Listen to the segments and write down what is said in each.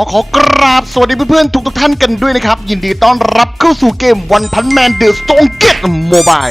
ขอกราบสวัสดีเพื่อนๆ ทุกทุกๆท่านกันด้วยนะครับ ยินดีต้อนรับเข้าสู่เกมวันพันแมนเดอะสโตนเกตโมบาย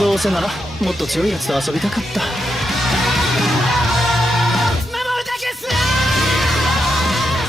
どうせならもっと強いやつと遊びたかった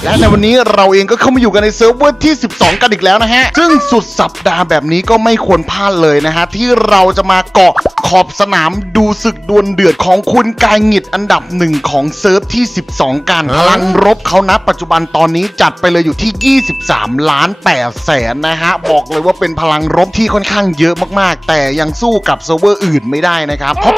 และในวันนี้เราเองก็เข้ามาอยู่กันในเซิร์ฟเวอร์ที่ 12 กันอีกแล้วนะฮะ ซึ่งสุดสัปดาห์แบบนี้ก็ไม่ควรพลาดเลยนะฮะ ที่เราจะมาเกาะขอบสนามดูศึกดวลเดือดของคุณกายหงิดอันดับหนึ่งของเซิร์ฟที่ 12 กันพลังรบเขานะปัจจุบันตอนนี้จัดไปเลยอยู่ที่ 23 ล้าน8แสนนะฮะ บอกเลยว่าเป็นพลังรบที่ค่อนข้างเยอะมากๆ แต่ยังสู้กับเซิร์ฟเวอร์อื่นไม่ได้นะครับ เพราะ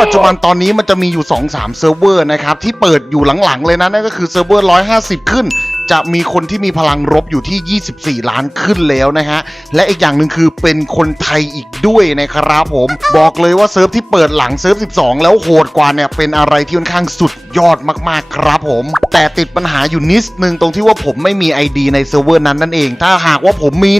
ปัจจุบันตอนนี้มันจะมีอยู่ 2-3 เซิร์ฟเวอร์นะครับที่เปิดอยู่หลังๆเลยนะนั่นก็คือเซิร์ฟเวอร์ 150 ขึ้น จะมีคนที่มีพลังรบอยู่ที่ 24 ล้านขึ้นแล้วนะฮะ และอีกอย่างหนึ่งคือเป็นคนไทยอีกด้วยนะครับผม บอกเลยว่าเซิร์ฟที่เปิดหลังเซิร์ฟ 12 แล้วโหดกว่าเนี่ยเป็นอะไรที่ค่อนข้างสุดยอดมากๆครับผม แต่ติดปัญหาอยู่นิดนึงตรงที่ว่าผมไม่มี ID ในเซิร์ฟเวอร์นั้นนั่นเอง ถ้าหากว่าผมมี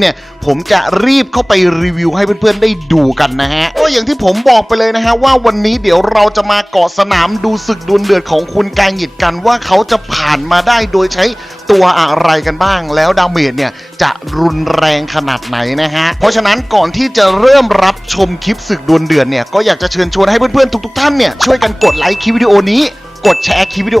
เนี่ย ผมจะรีบเข้าไปรีวิวให้เพื่อนๆได้ดูกันนะฮะก็อย่างที่ผมบอกไปเลยนะฮะว่าวันนี้เดี๋ยวเราจะมาเกาะสนามดูศึกดวลเดือดของคุณกายหงิดกันว่าเขาจะผ่านมาได้โดยใช้ตัวอะไรกันบ้าง แล้วดาเมจเนี่ยจะรุนแรงขนาดไหนนะฮะเพราะฉะนั้นก่อนที่จะเริ่มรับชมคลิปศึกดวลเดือดเนี่ยก็อยากจะเชิญชวนให้เพื่อนๆทุกๆท่านเนี่ยช่วยกันกดไลค์คลิปวิดีโอนี้ กดแชร์คลิปวิดีโ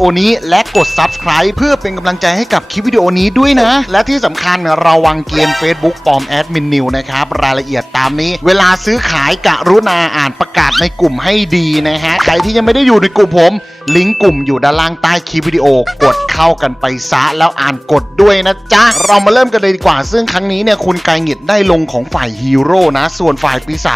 อนี้ และกด Subscribe เพื่อเป็นกำลังใจให้กับคลิปวิดีโอนี้ด้วยนะ และที่สำคัญเราวางเกม Facebook ปลอมแอดมินนิวนะครับ รายละเอียดตามนี้ เวลาซื้อขายกะรุณาอ่านประกาศในกลุ่มให้ดีนะฮะใครที่ยังไม่ได้อยู่ในกลุ่มผม ลิงก์กลุ่มอยู่ด้านล่างใต้คลิปวิดีโอกดเข้ากันไปซะแล้วอ่านกดด้วยนะจ๊ะ เรามาเริ่มกันเลยดีกว่า ซึ่งครั้งนี้เนี่ยคุณกายหงิดได้ลงของฝ่ายฮีโร่นะ ส่วนฝ่ายปีศา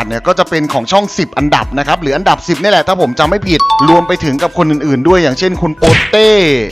จเนี่ยก็จะเป็นของช่อง 10 อันดับนะครับ หรืออันดับ 10นี่แหละถ้าผมจำไม่ผิด รวมไปถึงกับคนอื่นๆ ด้วยอย่างเช่น คุณโปเต้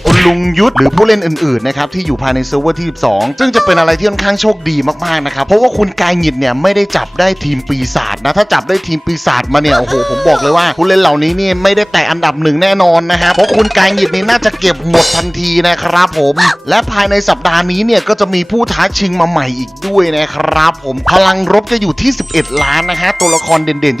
คุณลุงยุทธหรือผู้เล่นอื่นๆนะครับที่อยู่ภายในเซิร์ฟเวอร์ที่ 12 ซึ่งจะเป็นอะไรที่ค่อนข้างโชคดีมากๆนะครับเพราะว่าคุณกายหงิดเนี่ยไม่ได้จับได้ทีมปีศาจนะถ้าจับได้ทีมปีศาจมาเนี่ยโอ้โหผมบอกเลยว่าผู้เล่นเหล่านี้นี่ไม่ได้แตะอันดับหนึ่งแน่นอนนะฮะเพราะคุณกายหงิดนี่น่าจะเก็บหมดทันทีนะครับผม และภายในสัปดาห์นี้เนี่ยก็จะมีผู้ท้าชิงมาใหม่อีกด้วยนะครับผม พลังรบจะอยู่ที่ 11 ล้านนะฮะ ตัวละครเด่นๆ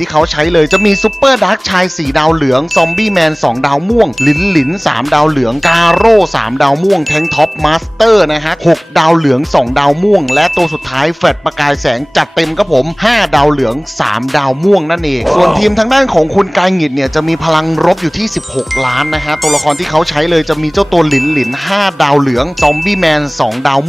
ที่เขาใช้เลยจะมีซูเปอร์ดาร์กชาย 4 ดาวเหลือง ซอมบี้แมน 2 ดาวม่วง ลินลิน 3 ดาวเหลือง กาโร่ 3 ดาวม่วง แทงท็อปมาสเตอร์นะฮะ 6 ดาวเหลือง 2 ดาวม่วง และตัวสุดท้ายแฟลตประกายแสงจัดเต็มครับผม 5 ดาวเหลือง 3 ดาวม่วงนั่นเอง ส่วนทีมทางด้านของคุณกายหงิดเนี่ยจะมีพลังรบอยู่ที่ 16 ล้านนะฮะตัวละครที่เขาใช้เลยจะมีเจ้าตัวหลินหลิน 5 ดาวเหลือง ซอมบี้แมน 2 ดาว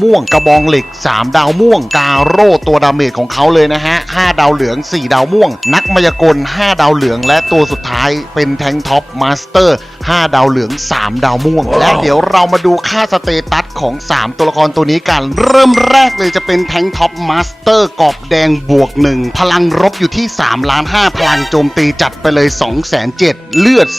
ม่วง กระบองเหล็ก 3 ดาวม่วง กาโร่ตัวดาเมจของเขาเลยนะฮะ 5 ดาวเหลือง 4 ดาวม่วง นักมายากล 5 ดาวเหลือง และตัวสุดท้ายเป็นแทงท็อปมาสเตอร์ 5 ดาวเหลือง 3 ดาวม่วง และเดี๋ยวเรามาดูค่าสเตตัสของ 3 ตัวละครตัวนี้กัน เริ่มแรกเลยจะเป็นแทงท็อปมาสเตอร์กรอบแดงบวก 1 พลังรบอยู่ที่3ล้าน5พลังโจมตีจัดไปเลย2 7 0 0 0เลือด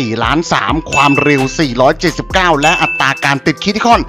4ล้าน3ความเร็ว 479 และอัตราการติดคิทิคอน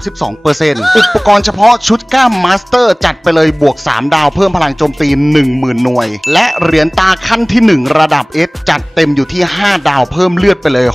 32%อุปกรณ์เฉพาะชุดก้ามมาสเตอร์จัดไปเลยบวก 3 ดาวเพิ่มพลังโจมตี 10,000 หน่วย และเหรียญตาขั้นที่ 1 ระดับ S จัดเต็มอยู่ที่ 5 ดาวเพิ่มเลือดไปเลย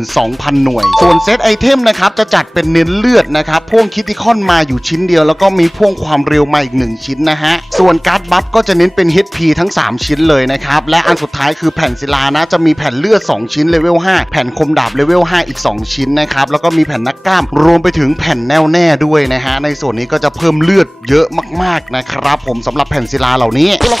62,000 หน่วย ส่วนเซตไอเทมนะครับ จะจัดเป็นเน้นเลือดนะครับพ่วงคิติคอนมาอยู่ชิ้นเดียว แล้วก็มีพ่วงความเร็วมาอีก 1 ชิ้นนะฮะ ส่วนการ์ดบัฟก็จะเน้นเป็น HP ทั้ง 3 ชิ้นเลยนะครับและอันสุดท้ายคือแผ่นศิลานะจะมีแผ่นเลือด 2 ชิ้นเลเวล5แผ่นคมดาบเลเวล 5 อีก 2 ชิ้นนะครับ แล้วก็มีแผ่นนักกล้าม รวมไปถึงแผ่นแน่วแน่ด้วยนะฮะ ในส่วนนี้ก็จะเพิ่มเลือดเยอะมากๆนะครับ ผมสำหรับแผ่นศิลาเหล่านี้ตัวละ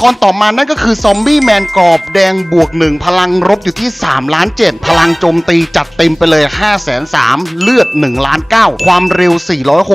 ครต่อมานั่นก็คือซอมบี้แมนกรอบแดงบวก 1 พลังรบอยู่ที่3ล้าน7พลังโจมตีจัดเต็มไปเลย 5 3 0 0 0เลือด1ล้าน9ความเร็ว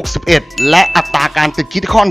461 และอัตราการติดคิดคอน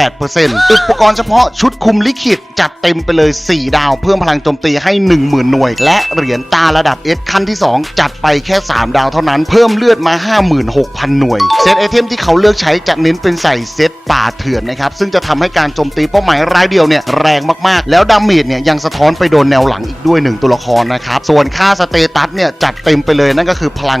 48%อุปกรณ์เฉพาะชุดคุมลิขิตจัดเต็มไปเลย 4 ดาว เพิ่มพลังโจมตีให้ 10,000 หน่วย และเหรียญตาระดับ S ขั้นที่ 2จัดไปแค่ 3 ดาวเท่านั้น เพิ่มเลือดมา 56,000 หน่วย เซตไอเทมที่เขาเลือกใช้จะเน้นเป็นใส่เซต ป่าเถื่อนนะครับ ซึ่งจะทำให้การโจมตีเป้าหมายรายเดียวเนี่ยแรงมากๆ แล้วดาเมจเนี่ยยังสะท้อนไปโดนแนวหลังอีกด้วย 1 ตัวละครนะครับ ส่วนค่าสเตตัสเนี่ยจัดเต็มไปเลยนั่นก็คือพลัง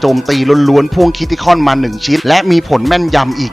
โจมตีล้วนๆพ่วงคิติคอนมา 1 ชิ้น และมีผลแม่นยำอีก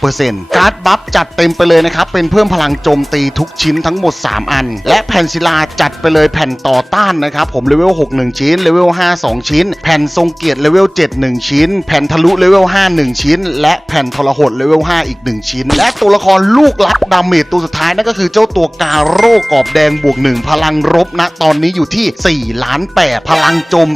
22%การ์ดบัฟจัดเต็มไปเลยนะครับ เป็นเพิ่มพลังโจมตีทุกชิ้นทั้งหมด 3 อัน และแผ่นศิลาจัดไปเลยแผ่นต่อต้านนะครับผมเลเวล6 1 ชิ้นเลเวล5 2 ชิ้น แผ่นทรงเกียรติเลเวล7 1 ชิ้น แผ่นทะลุเลเวล5 1 ชิ้น และแผ่นทรหดเลเวล5อีก 1 ชิ้นและตัวละครลูกรักดาเมจตัวสุดท้ายนั่นก็คือเจ้าตัวกาโร่กรอบแดงบวกหนึ่งพลังรบนะตอนนี้อยู่ที่ 4 ล้าน8พลังโจม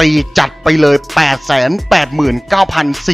ตีจัดไปเลย 8 8 9 4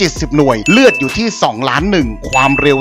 7 0 หน่วย เลือดอยู่ที่ 2 ล้าน1ความเร็ว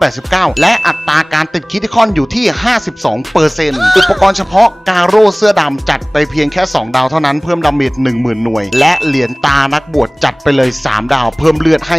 389 และอัตราการติดคิติคอนอยู่ที่ 52เปอร์เซ็นต์อุปกรณ์เฉพาะกาโร่เสื้อดำจัดไปเพียงแค่ 2 ดาวเท่านั้นเพิ่มดาเมจ10,000 หน่วย และเหรียญตานักบวชจัดไปเลย 3 ดาวเพิ่มเลือดให้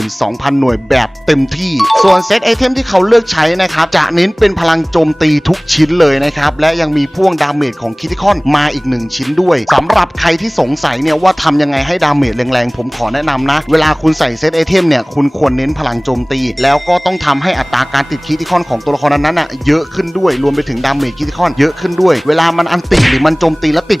62,000 หน่วยแบบเต็มที่ส่วนเซตไอเทมที่เขาเลือกใช้นะครับ จะเน้นเป็นพลังโจมตีทุกชิ้นเลยนะครับ และยังมีพ่วงดาเมจของคิติคอนมาอีก1ชิ้นด้วยสำหรับใครที่สงสัยเนี่ยว่าทำยังไงให้ดาเมจแรงๆ ผมขอแนะนำนะ เวลาคุณใส่เซตไอเทมเนี่ยคุณควรเน้นพลังโจมตี แล้วก็ต้องทำให้อัตราการติดคิติคอนของตัวละครนั้นๆน่ะเยอะขึ้นด้วยรวมไปถึงดาเมจคิติคอนเยอะขึ้นด้วย เวลามันอันติหรือมันโจมตีแล้วติด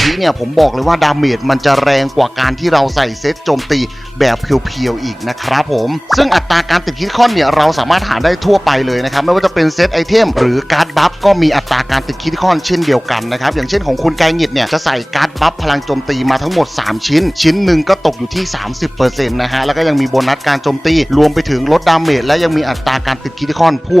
คิเนี่ยผมบอกเลยว่าดาเมจมันจะแรงกว่าการที่เราใส่เซตโจมตีแบบเพียวๆอีกนะครับผม ซึ่งอัตราการติดคิติคอนเนี่ยเราสามารถหาได้ทั่วไปเลยนะครับไม่ว่าจะเป็นเซตไอเทมหรือการ์ดบัฟก็มีอัตราการติดคิติคอนเช่นเดียวกันนะครับอย่างเช่นของคุณไกงิดเนี่ยจะใส่การ์ดบัฟพลังโจมตีมาทั้งหมด 3 ชิ้น ชิ้นหนึ่งก็ตกอยู่ที่ 30%นะฮะแล้วก็ยังมีโบนัสการโจมตีรวมไปถึงลดดาเมจและยังมีอัตราการติดคิติคอนพ่ว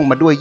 งมาด้วย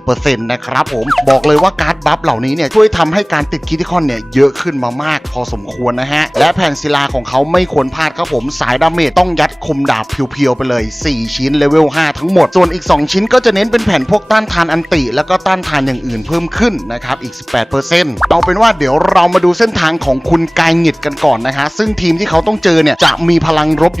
24%นะครับผมบอกเลยว่าการ์ดบัฟเหล่านี้เนี่ยช่วยทำให้การติดคิติคอนเนี่ยเยอะขึ้นมามากพอสมควรนะฮะและแผ่นศิลาของเขาไม่ควรพลาดครับผมสายดาเมจต้องยัดคมดาบเพียวๆไปเลย 4 ชิ้นเลเวล 5 ทั้งหมด ส่วนอีก 2 ชิ้นก็จะเน้นเป็นแผ่นพวกต้านทานอันติ แล้วก็ต้านทานอย่างอื่นเพิ่มขึ้นนะครับอีก 18%เอาเป็นว่าเดี๋ยวเรามาดูเส้นทางของคุณกายหงิดกันก่อนนะฮะซึ่งทีมที่เขาต้องเจอเนี่ยจะมีพลังรบอ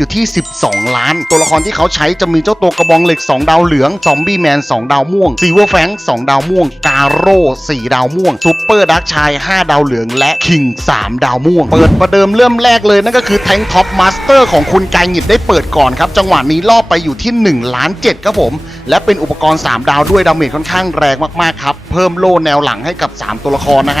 ยู่ที่ 12 ล้าน ตัวละครที่เขาใช้จะมีเจ้าตัวกระบองเหล็ก 2 ดาวเหลืองซอมบี้แมน 2 ดาวม่วงซีเวอร์แฟง2ดาวม่วง กาโร่4ดาวม่วงซูเปอร์ดักชาย 5 ดาวเหลืองและคิง 3 ดาวม่วง เปิดประเดิมเริ่มแรกเลยนั่นก็คือแทงท็อปมาสเตอร์ของคุณกายหงิดได้เปิดก่อนครับ จังหวะนี้ล่อไปอยู่ที่1ล้าน7ครับผม และเป็นอุปกรณ์ 3 ดาวด้วยดาเมจค่อนข้างแรงมากๆครับ เพิ่มโล่แนวหลังให้กับ 3 ตัวละครนะฮ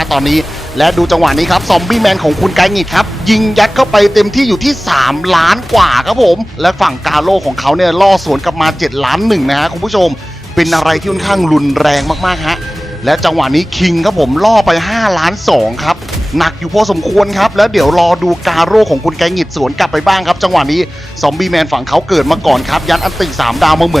ะตอนนี้ และดูจังหวะนี้ครับซอมบี้แมนของคุณไกงิดครับ ยิงยัดเข้าไปเต็มที่อยู่ที่ 3 ล้านกว่าครับผม และฝั่งกาโลของเขาเนี่ยล่อสวนกลับมา 7 ล้านหนึ่งนะฮะคุณผู้ชม เป็นอะไรที่ค่อนข้างรุนแรงมากๆฮะและจังหวะนี้คิงครับผมล่อไป 5 ล้าน2ครับ หนักอยู่พอสมควรครับ แล้วเดี๋ยวรอดูการโร่ของคุณไกงิดสวนกลับไปบ้างครับ จังหวะนี้ซอมบี้แมนฝั่งเขาเกิดมาก่อนครับ ยัดอันติ3ดาวมาเหมื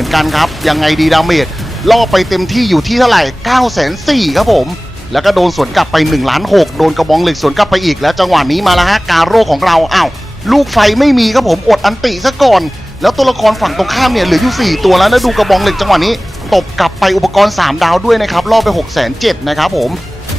อนกันครับ ยังไงดีดาเมจล่อไปเต็มที่อยู่ที่เท่าไหร่9 4 0 0 0ครับผม แล้วก็โดนสวนกลับไป1ล้าน6โดนกระบองเหล็กสวนกลับไปอีกแล้วจังหวะนี้มาแล้วฮะการโร่ของเราอ้าวลูกไฟไม่มีครับผมอดอันติซะก่อนแล้วตัวละครฝั่งตรงข้ามเนี่ยเหลืออยู่ 4 ตัวแล้วแล้วดูกระบองเหล็กจังหวะนี้ ตบกลับไปอุปกรณ์ 3 ดาวด้วยนะครับล่อไป 6 7 0 0 0นะครับผม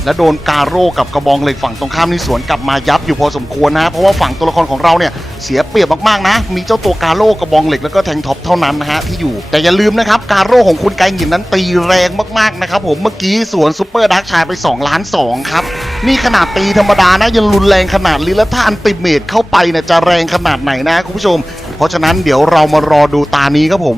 และโดนกาโร่กับกระบองเหล็กฝั่งตรงข้ามนี่สวนกลับมายับอยู่พอสมควรนะเพราะว่าฝั่งตัวละครของเราเนี่ยเสียเปรียบมากๆนะ มีเจ้าตัวกาโร่กระบองเหล็กแล้วก็แทงท็อปเท่านั้นนะฮะที่อยู่ แต่อย่าลืมนะครับกาโร่ของคุณไกหยินนั้นตีแรงมากๆนะครับผมเมื่อกี้สวนซูเปอร์ดักชายไป2ล้าน2ครับนี่ขนาดตีธรรมดานะยังรุนแรงขนาดนี้แล้วถ้าอันติเมตเข้าไปเนี่ยจะแรงขนาดไหนนะคุณผู้ชม เพราะฉะนั้นเดี๋ยวเรามารอดูตานี้ครับผม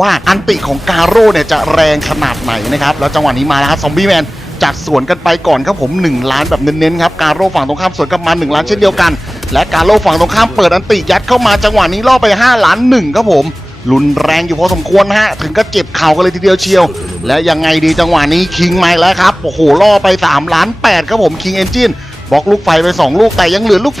ว่าอันติของกาโร่เนี่ยจะแรงขนาดไหนนะครับแล้วจังหวะนี้มาแล้วครับซอมบี้แมน จัดสวนกันไปก่อนครับผม 1 ล้านแบบเน้นๆครับการโร่ฝั่งตรงข้ามสวนกลับมา1ล้านเช่นเดียวกัน และการโร่ฝั่งตรงข้ามเปิดอันติยัดเข้ามาจังหวะนี้ล่อไป5ล้าน1ครับผมรุนแรงอยู่พอสมควรฮะ ถึงก็เจ็บเข่ากันเลยทีเดียวเชียว และยังไงดีจังหวะนี้คิงมาแล้วครับ โอ้โหล่อไป3ล้าน8ครับผมคิงเอนจินบล็อกลูกไฟไป 2 ลูกแต่ยังเหลือลูกไ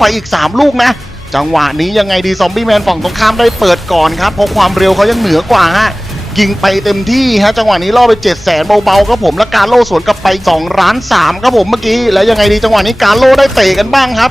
ฟอีก 3 ลูกนะ จังหวะนี้ยังไงดีซอมบี้แมนฝั่งตรงข้ามได้เปิดก่อนครับ เพราะความเร็วเขายังเหนือกว่าฮะ ยิงไปเต็มที่ฮะจังหวะนี้ล่อไป7 0 0 0 0นเบาๆครับผมและการโล่สวนกลับไป2ล้าน3ครับผมเมื่อกี้แล้วยังไงดีจังหวะนี้การโล่ได้เตะกันบ้างครับ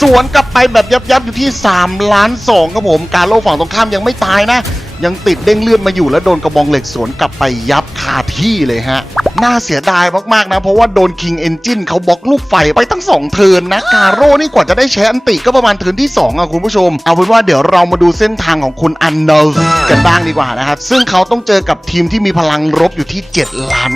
สวนกลับไปแบบยับๆอยู่ที่ 3 ล้าน 2 ครับผม การโล่ฝั่งตรงข้ามยังไม่ตายนะ ยังติดเด้งเลื่อนมาอยู่แล้วโดนกระบองเหล็กสวนกลับไปยับคาที่เลยฮะ น่าเสียดายมากๆนะ เพราะว่าโดน King Engine เขาบล็อกลูกไฟไปตั้ง 2 เทิร์นนะกาโร่นี่กว่าจะได้ใช้อันติก็ประมาณเทิร์นที่ 2อะคุณผู้ชม เอาเป็นว่าเดี๋ยวเรามาดูเส้นทางของคุณอันเนลกันบ้างดีกว่านะครับ ซึ่งเขาต้องเจอกับทีมที่มีพลังรบอยู่ที่ 7 ล้าน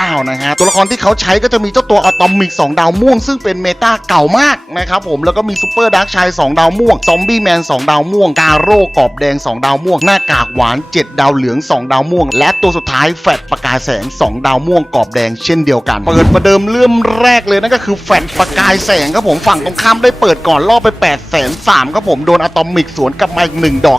9นะฮะตัวละครที่เขาใช้ก็จะมีเจ้าตัวอะตอมิก 2 ดาวม่วง ซึ่งเป็นเมตาเก่ามากนะครับผมแล้วก็มีซูเปอร์ดาร์กชาย2ดาวม่วงซอมบี้แมน2ดาวม่วงกาโร่กรอบแดง 2 ดาวม่วง หน้ากากหวาน 7 ดาวเหลือง 2 ดาวม่วง และตัวสุดท้ายแฟดประกายแสง 2 ดาวม่วงกรอบแดงเช่นเดียวกันเปิดประเดิมเริ่มแรกเลยนั่นก็คือแฟดประกายแสงครับผมฝั่งตรงข้ามได้เปิดก่อนล่อไป8 0 0 0 0 3ครับผมโดนอะตอมิกสวนกลับมาอีกหนึ่งดอก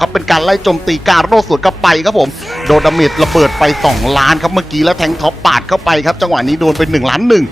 ครับเป็นการไล่โจมตีการโร่สวนกลับไปครับผมโดนดาเมจระเบิดไป 2 ล้านครับเมื่อกี้แล้วแทงท็อปปาดเข้าไปครับจังหวะนี้โดนไป1ล้านหนึ่ง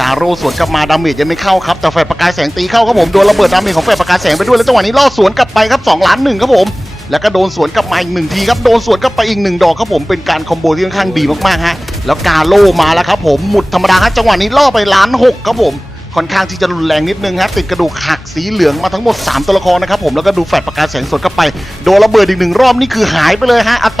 กาโร่สวนกลับมาดาเมจยังไม่เข้าครับแต่แฟร์ประกายแสงตีเข้าครับผมโดนระเบิดดาเมจของแฟร์ประกายแสงไปด้วยแล้วจังหวะนี้ล่อสวนกลับไปครับ2ล้านหนึ่งครับผม แล้วก็โดนสวนกลับมาอีกหนึ่งทีครับโดนสวนกลับไปอีกหนึ่งดอกครับผมเป็นการคอมโบที่ค่อนข้างดีมากๆฮะแล้วกาโลมาแล้วครับผมหมุดธรรมดาฮะจังหวะนี้ล่อไปล้านหกครับผมค่อนข้างที่จะรุนแรงนิดนึงฮะติดกระดูกหักสีเหลืองมาทั้งหมด 3 ตัวละครนะครับผมแล้วก็ดูแฟลชประกายแสงสดเข้าไปโดนระเบิดอีกหนึ่งรอบนี่คือหายไปเลยฮะอะต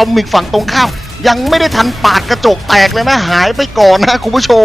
อมิกฝั่งตรงข้าม ยังไม่ได้ทันปาดกระจกแตกเลยนะหายไปก่อนนะคุณผู้ชม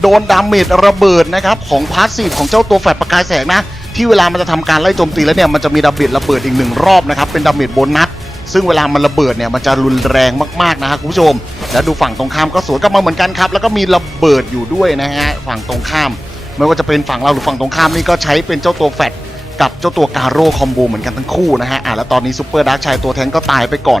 โดนดาเมจระเบิดนะครับของพาสซีฟของเจ้าตัวแฟลชประกายแสงนะ ที่เวลามันจะทำการไล่โจมตีแล้วเนี่ยมันจะมีดาเมจระเบิดอีกหนึ่งรอบนะครับเป็นดาเมจโบนัสซึ่งเวลามันระเบิดเนี่ยมันจะรุนแรงมากๆนะฮะคุณผู้ชม แล้วดูฝั่งตรงข้ามก็สวนกลับมาเหมือนกันครับแล้วก็มีระเบิดอยู่ด้วยนะฮะฝั่งตรงข้าม ไม่ว่าจะเป็นฝั่งเราหรือฝั่งตรงข้ามนี่ก็ใช้เป็นเจ้าตัวแฟตกับเจ้าตัวการโร่คอมโบเหมือนกันทั้งคู่นะฮะอะแล้วตอนนี้ซูเปอร์ดาร์กชายตัวแทงก็ตายไปก่อน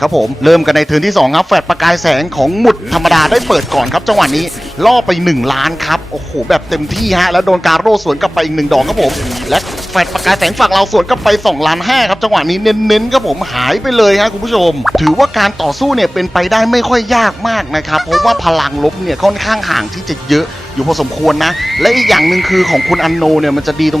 ครับผม เริ่มกันในเทิร์นที่ 2 ครับ แฟตประกายแสงของหมุดธรรมดาได้เปิดก่อนครับจังหวะนี้ล่อไป 1 ล้านครับ โอ้โห แบบเต็มที่ฮะ แล้วโดนการโร่สวนกลับไปอีกหนึ่งดอกครับผม และแฟตประกายแสงฝั่งเราสวนกลับไป2ล้าน5ครับ จังหวะนี้เน้นๆครับผมหายไปเลยฮะคุณผู้ชม ถือว่าการต่อสู้เนี่ยเป็นไปได้ไม่ค่อยยากมากนะครับ เพราะว่าพลังลบเนี่ยค่อนข้างห่างที่จะเยอะอยู่พอสมควรนะ และอีกอย่างหนึ่งคือของคุณอันโนเนี่ยมันจะดีตร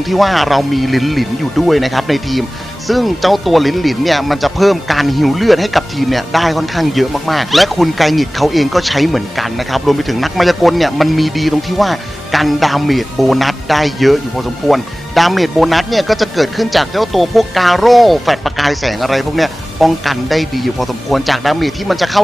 งที่ว่าเรามีหลินหลินอยู่ด้วยนะครับในทีม ซึ่งเจ้าตัวหลินหลินเนี่ยมันจะเพิ่มการหิวเลือดให้กับทีมเนี่ยได้ค่อนข้างเยอะมากๆ และคุณไกงิดเขาเองก็ใช้เหมือนกันนะครับรวมไปถึงนักมายากลเนี่ยมันมีดีตรงที่ว่ากันดาเมจโบนัสได้เยอะอยู่พอสมควร ดาเมจโบนัสเนี่ยก็จะเกิดขึ้นจากเจ้าตัวพวกกาโร่แฟดประกายแสงอะไรพวกเนี้ยป้องกันได้ดีอยู่พอสมควรจากดาเมจที่มันจะเข้า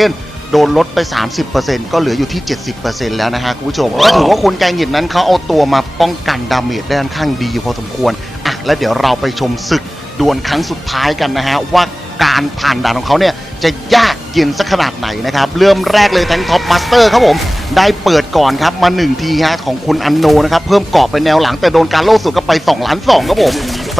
100%โดนลดไป 30%ก็เหลืออยู่ที่ 70%แล้วนะฮะคุณผู้ชมก็ถือว่าคุณแกหยินนั้นเขาเอาตัวมาป้องกันดาเมจได้ค่อนข้างดีอยู่พอสมควรอะแล้วเดี๋ยวเราไปชมศึก ดวลครั้งสุดท้ายกันนะฮะว่าการผ่านด่านของเขาเนี่ยจะยากเย็นสักขนาดไหนนะครับเริ่มแรกเลยแทงท็อปมาสเตอร์ครับผมได้เปิดก่อนครับมา1ทีฮะของคุณอันโนนะครับเพิ่มเกาะไปแนวหลังแต่โดนการโล่สุดก็ไป2ล้าน2ครับผมแฟ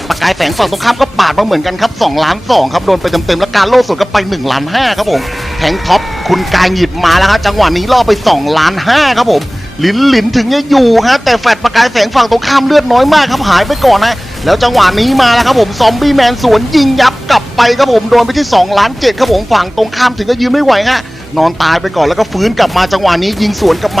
ดประกายแสงฝั่งตรงข้ามก็ปาดมาเหมือนกันครับ2ล้าน2ครับโดนไปเต็มๆแล้วการโล่สุดก็ไป1ล้าน5ครับผมแทงท็อปคุณกายหยิบมาแล้วครับจังหวะนี้ล่อไป2ล้าน5ครับผมลินลินถึงจะอยู่ฮะแต่แฟดประกายแสงฝั่งตรงข้ามเลือดน้อยมากครับหายไปก่อนนะ แล้วจังหวะนี้มาแล้วครับผมซอมบี้แมนสวนยิงยับกลับไปครับผมโดนไปที่2ล้าน7ครับผมฝั่งตรงข้ามถึงก็ยืนไม่ไหวฮะนอนตายไปก่อนแล้วก็ฟื้นกลับมาจังหวะนี้ยิงสวนกลับม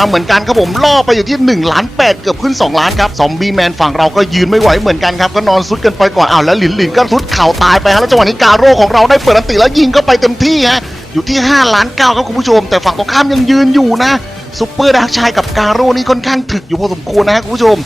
าเหมือนกันครับผมล่อไปอยู่ที่1ล้าน8เกือบขึ้น 2 ล้านครับซอมบี้แมนฝั่งเราก็ยืนไม่ไหวเหมือนกันครับก็นอนซุดกันไปก่อนอ้าวแล้วหลินหลินก็ซุดเข่าตายไปฮะแล้วจังหวะนี้การโร่ของเราได้เปิดอันติแล้วยิงก็ไปเต็มที่ฮะอยู่ที่5ล้าน9ครับคุณผู้ชม แต่ฝั่งตรงข้ามยังยืนอยู่นะซุปเปอร์ดาร์กชายกับการโร่นี่ค่อนข้างถึกอยู่พอสมควรนะฮะคุณผู้ชม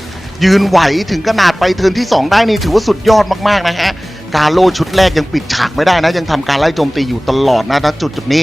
ยืนไหวถึงขนาดไปเทินที่ 2 ได้นี่ถือว่าสุดยอดมากๆนะฮะกาโล่ชุดแรกยังปิดฉากไม่ได้นะ ยังทำการไล่โจมตีอยู่ตลอดนะณจุดจุดนี้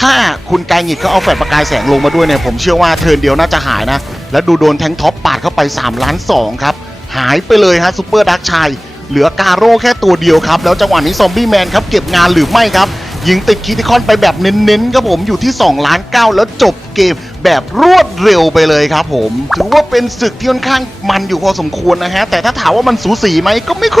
ถ้าคุณกายหงิดเขาเอาแฟลชประกายแสงลงมาด้วยเนี่ยผมเชื่อว่าเทินเดียวน่าจะหายนะ แล้วดูโดนแทงท็อปปาดเข้าไป3ล้าน2ครับหายไปเลยฮะซุปเปอร์ดาร์กชายเหลือกาโร่แค่ตัวเดียวครับแล้วจังหวะนี้ซอมบี้แมนครับเก็บงานหรือไม่ครับ ยิงติดคิติคอนไปแบบเน้นๆครับผมอยู่ที่2ล้าน9แล้วจบเกมแบบรวดเร็วไปเลยครับผมถือว่าเป็นศึกที่ค่อนข้างมันอยู่พอสมควรนะฮะ แต่ถ้าถามว่ามันสูสีไหมก็ไม่ค่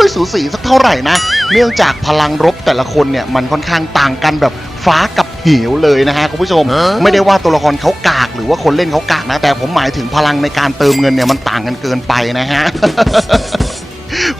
อยสูสีสักเท่าไหร่นะ เนื่องจากพลังรบแต่ละคนเนี่ยมันค่อนข้างต่างกันแบบฟ้ากับเหวเลยนะฮะคุณผู้ชม ไม่ได้ว่าตัวละครเขากากหรือว่าคนเล่นเขากากนะ แต่ผมหมายถึงพลังในการเติมเงินเนี่ยมันต่างกันเกินไปนะฮะ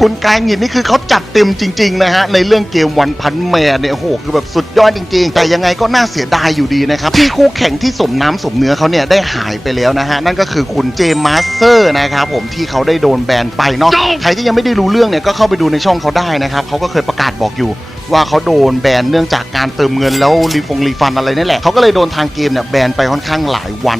คุณกายหงิดนี่คือเขาจัดเต็มจริงๆนะฮะในเรื่องเกมวันพันแมนเนี่ยโอ้โหคือแบบสุดยอดจริงๆ แต่ยังไงก็น่าเสียดายอยู่ดีนะครับที่คู่แข่งที่สมน้ำสมเนื้อเขาเนี่ยได้หายไปแล้วนะฮะนั่นก็คือคุณเจมมาสเตอร์นะครับผมที่เขาได้โดนแบนไปเนาะใครที่ยังไม่ได้รู้เรื่องเนี่ยก็เข้าไปดูในช่องเขาได้นะครับเขาก็เคยประกาศบอกอยู่ว่าเขาโดนแบนเนื่องจากการเติมเงินแล้วรีฟงรีฟันอะไรนี่แหละเขาก็เลยโดนทางเกมเนี่ยแบนไปค่อนข้างหลายวัน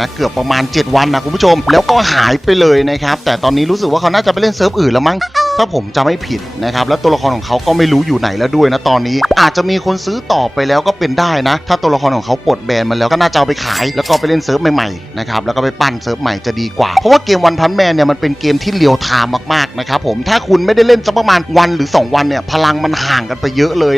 นะเกือบประมาณ 7 วันนะคุณผู้ชม แล้วก็หายไปเลยนะครับแต่ตอนนี้รู้สึกว่าเขาน่าจะไปเล่นเซิร์ฟอื่นแล้วมั้ง ถ้าผมจะไม่ผิดนะครับแล้วตัวละครของเขาก็ไม่รู้อยู่ไหนแล้วด้วยนะตอนนี้ อาจจะมีคนซื้อต่อไปแล้วก็เป็นได้นะ ถ้าตัวละครของเขาปลดแบนมาแล้วก็น่าจะเอาไปขาย แล้วก็ไปเล่นเซิร์ฟใหม่ๆนะครับแล้วก็ไปปั้นเซิร์ฟใหม่จะดีกว่า เพราะว่าเกมวันพันแมนเนี่ยมันเป็นเกมที่เรียวไทม์มากๆนะครับผมถ้าคุณไม่ได้เล่นสักประมาณวันหรือ 2 วันเนี่ยพลังมันห่างกันไปเยอะเลย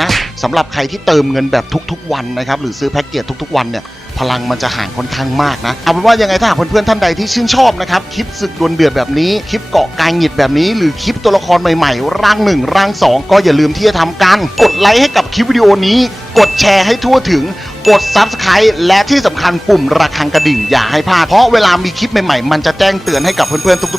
นะสำหรับใครที่เติมเงินแบบทุก ๆ วันนะครับหรือซื้อแพ็กเกจทุก ๆ วันเนี่ย พลังมันจะห่างค่อนข้างมากนะเอาเป็นว่ายังไงถ้าหากเพื่อนๆท่านใดที่ชื่นชอบนะครับคลิปศึกดวลเดือดแบบนี้คลิปเกาะกายหงิดแบบนี้ หรือคลิปตัวละครใหม่ๆ ร่างหนึ่งร่างสองก็อย่าลืมที่จะทำการกดไลค์ให้กับคลิปวิดีโอนี้ กดแชร์ให้ทั่วถึง กด Subscribe และที่สำคัญปุ่มระฆังกระดิ่งอย่าให้พลาดเพราะเวลามีคลิปใหม่ๆ มันจะแจ้งเตือนให้กับเพื่อนๆทุ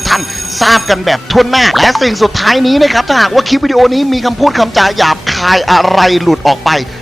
กๆท่าน ทราบกันแบบทั่วหน้า และสิ่งสุดท้ายนี้นะครับถ้าหากว่าคลิปวิดีโอนี้มีคำพูดคำจาหยาบคายอะไรหลุดออกไป